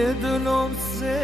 jednom se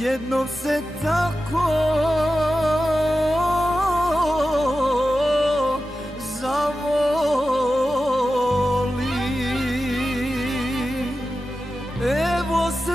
jednom se tako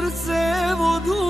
makar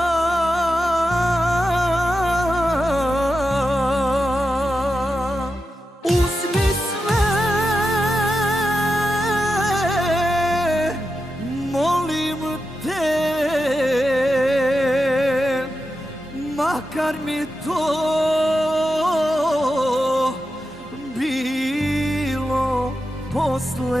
bilo poslednje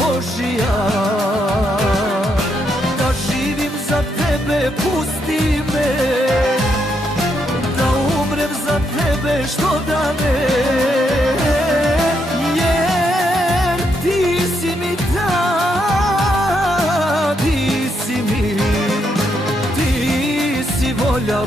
Božija. Da živim za tebe, pusti me. Da umrem za tebe, što da ne. Jer ti si mi ta, ti si mi. Ti si volja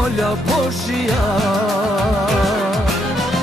volja Božija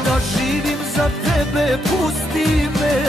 Da živim za tebe pusti me.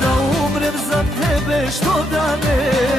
Da umrem za tebe što da ne.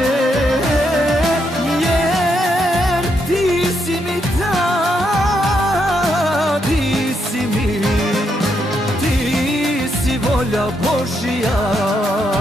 Volja Božija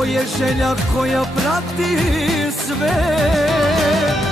To je želja koja prati sve.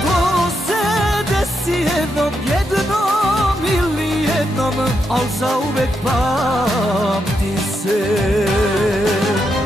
To se desi jednom, jednom ili jednom Al zauvek pamti se.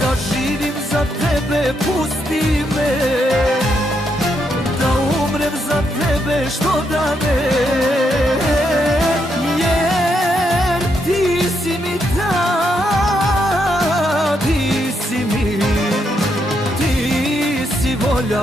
Da živim za tebe, pusti me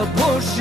boş